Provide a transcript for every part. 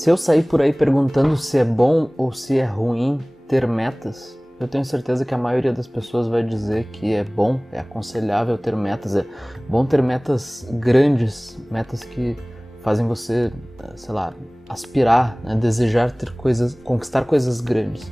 Se eu sair por aí perguntando se é bom ou se é ruim ter metas, eu tenho certeza que a maioria das pessoas vai dizer que é bom, é aconselhável ter metas, é bom ter metas grandes, metas que fazem você, sei lá, aspirar, né, desejar ter coisas, conquistar coisas grandes.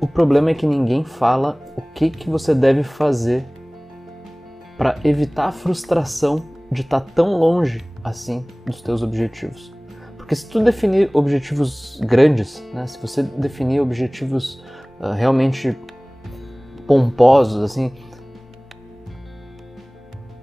O problema é que ninguém fala o que que você deve fazer para evitar a frustração de estar tá tão longe assim dos teus objetivos. Porque se tu definir objetivos grandes, né, se você definir objetivos uh, realmente pomposos, assim,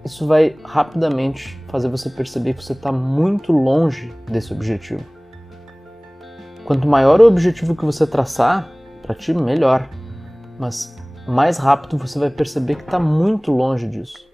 isso vai rapidamente fazer você perceber que você está muito longe desse objetivo. Quanto maior o objetivo que você traçar, para ti, melhor. Mas mais rápido você vai perceber que está muito longe disso.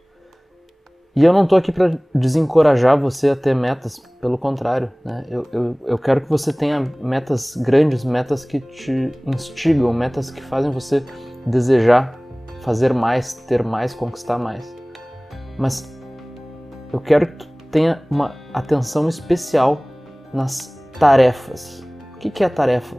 E eu não estou aqui para desencorajar você a ter metas, pelo contrário, né? Eu, eu, eu quero que você tenha metas grandes, metas que te instigam, metas que fazem você desejar fazer mais, ter mais, conquistar mais. Mas eu quero que tu tenha uma atenção especial nas tarefas. O que é a tarefa?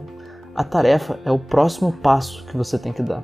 A tarefa é o próximo passo que você tem que dar.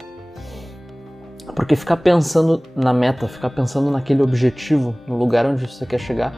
Porque ficar pensando na meta, ficar pensando naquele objetivo, no lugar onde você quer chegar,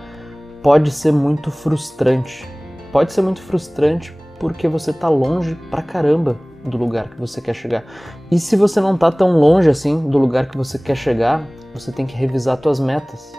pode ser muito frustrante. Pode ser muito frustrante porque você está longe pra caramba do lugar que você quer chegar. E se você não está tão longe assim do lugar que você quer chegar, você tem que revisar suas metas.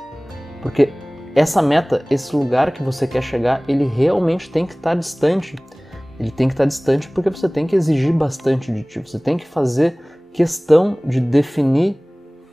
Porque essa meta, esse lugar que você quer chegar, ele realmente tem que estar tá distante. Ele tem que estar tá distante porque você tem que exigir bastante de ti. Você tem que fazer questão de definir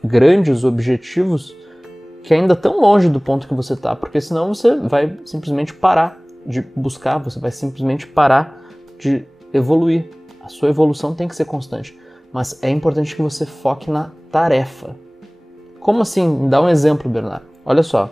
grandes objetivos que ainda estão longe do ponto que você está, porque senão você vai simplesmente parar de buscar, você vai simplesmente parar de evoluir. A sua evolução tem que ser constante, mas é importante que você foque na tarefa. Como assim? Me dá um exemplo, Bernardo. Olha só.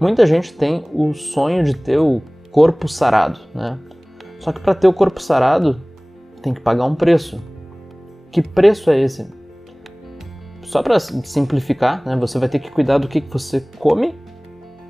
Muita gente tem o sonho de ter o corpo sarado, né? Só que para ter o corpo sarado tem que pagar um preço. Que preço é esse? Só para simplificar, né, você vai ter que cuidar do que, você come,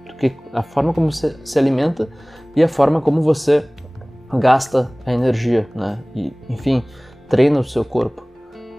do que, a forma como você se alimenta e a forma como você gasta a energia, né? E, enfim, treina o seu corpo.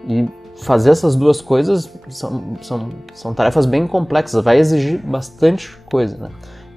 E fazer essas duas coisas são, são, são tarefas bem complexas, vai exigir bastante coisa, né?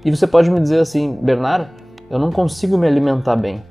E você pode me dizer assim, Bernardo, eu não consigo me alimentar bem,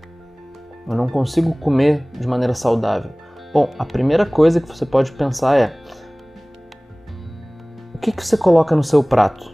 eu não consigo comer de maneira saudável. Bom, a primeira coisa que você pode pensar é: o que, que você coloca no seu prato?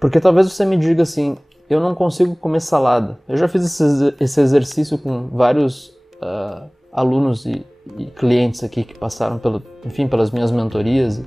Porque talvez você me diga assim: eu não consigo comer salada. Eu já fiz esse, exercício com vários uh, alunos e, e, clientes aqui que passaram pelo, enfim, pelas minhas mentorias e,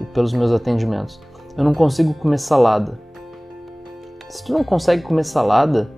e pelos meus atendimentos. Eu não consigo comer salada. Se tu não consegue comer salada,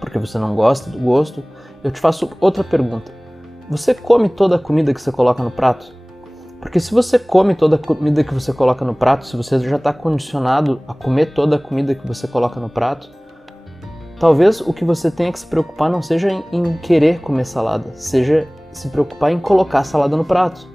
porque você não gosta do gosto, eu te faço outra pergunta. Você come toda a comida que você coloca no prato? Porque se você come toda a comida que você coloca no prato, se você já está condicionado a comer toda a comida que você coloca no prato, talvez o que você tenha que se preocupar não seja em, querer comer salada, seja se preocupar em colocar salada no prato.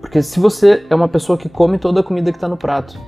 Porque se você é uma pessoa que come toda a comida que está no prato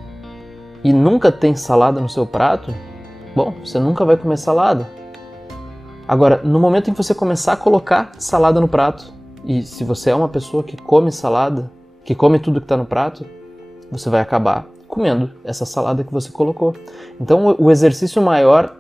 e nunca tem salada no seu prato, bom, você nunca vai comer salada. Agora, no momento em que você começar a colocar salada no prato, e se você é uma pessoa que come salada, que come tudo que está no prato, você vai acabar comendo essa salada que você colocou. Então, o exercício maior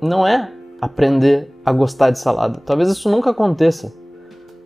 não é aprender a gostar de salada. Talvez isso nunca aconteça.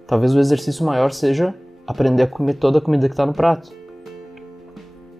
Talvez o exercício maior seja aprender a comer toda a comida que está no prato.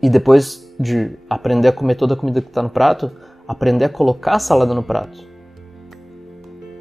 E depois de aprender a comer toda a comida que está no prato, aprender a colocar a salada no prato.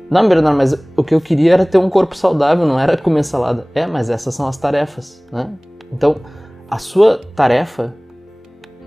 Não, Bernardo, mas o que eu queria era ter um corpo saudável, não era comer salada. É, mas essas são as tarefas, né? Então, a sua tarefa,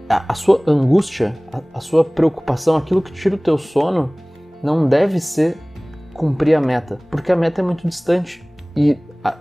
a, a sua angústia, a, a, sua preocupação, aquilo que tira o teu sono, não deve ser cumprir a meta, porque a meta é muito distante. E a,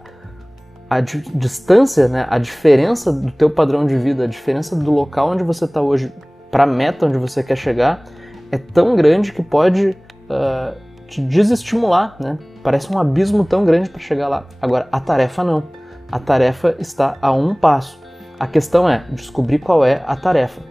a distância, né, a diferença do teu padrão de vida, a diferença do local onde você está hoje para a meta onde você quer chegar, é tão grande que pode... Uh, te desestimular, né? Parece um abismo tão grande para chegar lá. Agora, a tarefa não. A tarefa está a um passo. A questão é descobrir qual é a tarefa.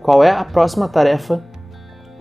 Qual é a próxima tarefa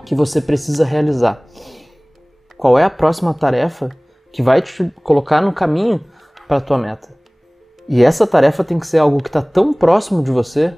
que você precisa realizar. Qual é a próxima tarefa que vai te colocar no caminho para a tua meta? E essa tarefa tem que ser algo que está tão próximo de você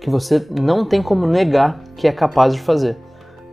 que você não tem como negar que é capaz de fazer.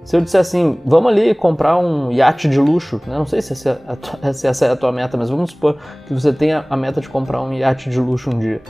Se eu disser assim, vamos ali comprar um iate de luxo, né? não sei se essa, é tua, se essa, é a tua meta, mas vamos supor que você tenha a meta de comprar um iate de luxo um dia.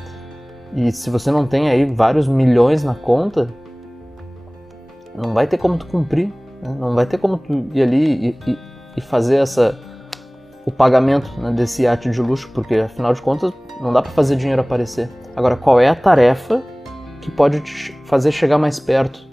E se você não tem aí vários milhões na conta, não vai ter como tu cumprir, né? não vai ter como tu ir ali e, e, e fazer essa o pagamento né, desse iate de luxo, porque afinal de contas não dá para fazer dinheiro aparecer. Agora, qual é a tarefa que pode te fazer chegar mais perto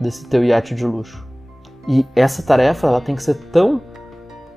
desse teu iate de luxo? E essa tarefa ela tem que ser tão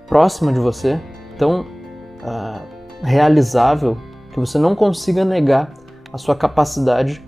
próxima de você, tão uh, realizável, que você não consiga negar a sua capacidade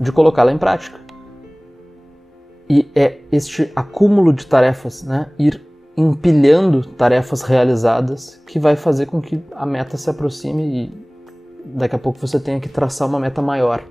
de colocá-la em prática. E é este acúmulo de tarefas, né, ir empilhando tarefas realizadas, que vai fazer com que a meta se aproxime e daqui a pouco você tenha que traçar uma meta maior.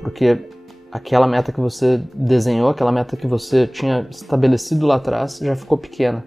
Porque aquela meta que você desenhou, aquela meta que você tinha estabelecido lá atrás, já ficou pequena.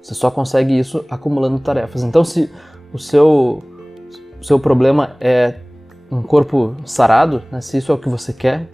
Você só consegue isso acumulando tarefas. Então, se o seu, o seu problema é um corpo sarado, né, se isso é o que você quer,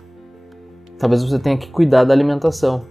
talvez você tenha que cuidar da alimentação.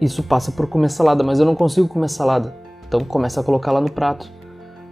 Isso passa por comer salada, mas eu não consigo comer salada. Então começa a colocar lá no prato.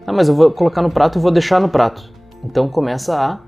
Ah, mas eu vou colocar no prato e vou deixar no prato. Então começa a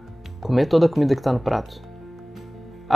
comer toda a comida que está no prato.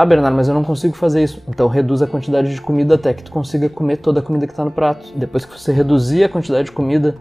Ah, Bernardo, mas eu não consigo fazer isso. Então reduz a quantidade de comida até que tu consiga comer toda a comida que está no prato. Depois que você reduzir a quantidade de comida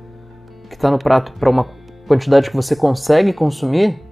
que está no prato para uma quantidade que você consegue consumir,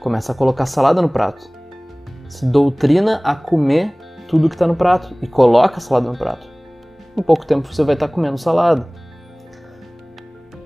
começa a colocar salada no prato. Se doutrina a comer tudo que está no prato e coloca a salada no prato. Em pouco tempo você vai estar tá comendo salada.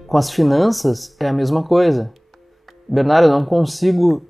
Com as finanças é a mesma coisa. Bernardo, eu não consigo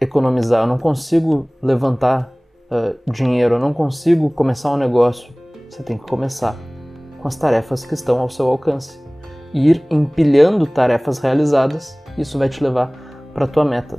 economizar, eu não consigo levantar uh, dinheiro, eu não consigo começar um negócio. Você tem que começar com as tarefas que estão ao seu alcance. E ir empilhando tarefas realizadas, isso vai te levar para a tua meta.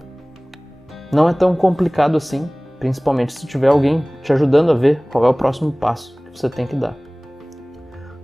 Não é tão complicado assim, principalmente se tiver alguém te ajudando a ver qual é o próximo passo que você tem que dar.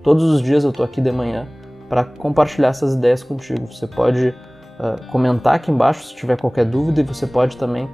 Todos os dias eu estou aqui de manhã para compartilhar essas ideias contigo. Você pode uh, comentar aqui embaixo se tiver qualquer dúvida e você pode também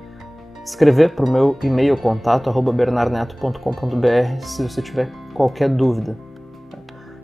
escrever para o meu e-mail contato bernarneto.com.br se você tiver qualquer dúvida.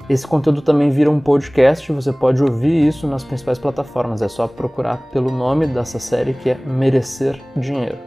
Esse conteúdo também vira um podcast, você pode ouvir isso nas principais plataformas, é só procurar pelo nome dessa série que é Merecer Dinheiro.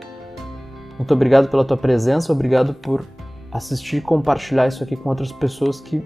Muito obrigado pela tua presença, obrigado por assistir e compartilhar isso aqui com outras pessoas que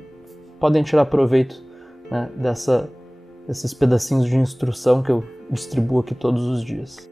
podem tirar proveito né, dessa esses pedacinhos de instrução que eu distribuo aqui todos os dias.